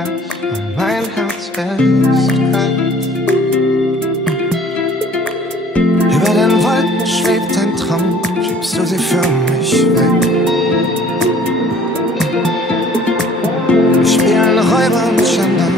Herz mein Herz ist kalt. Über den Wolken schwebt ein Traum, schiebst du sie für mich weg. Wir spielen Räuber und Gendarm,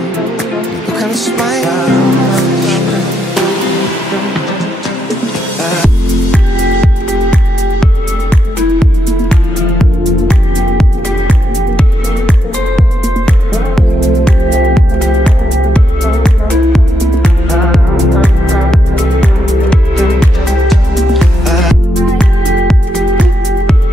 du kannst mein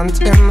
hand in